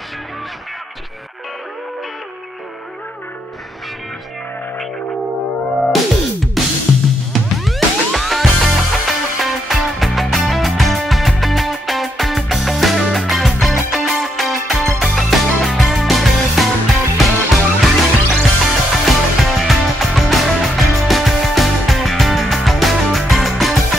Thank you.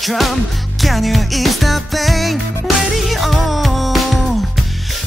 Drum Can you ease the pain? Radio oh.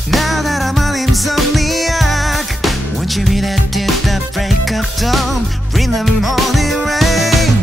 Now that I'm an insomniac Won't you be there till the break of dawn Bring the morning rain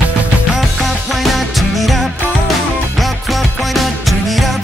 Pop, pop, why not turn it up? Rock, rock, why not turn it up?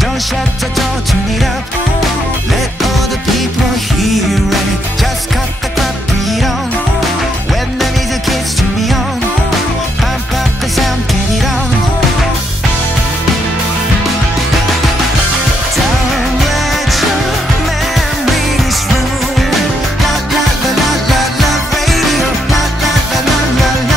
Don't shut the door, turn it up Let all the people hear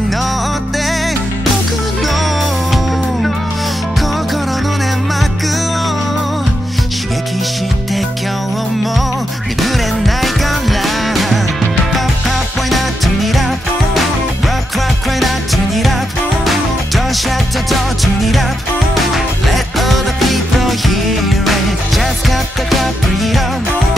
No.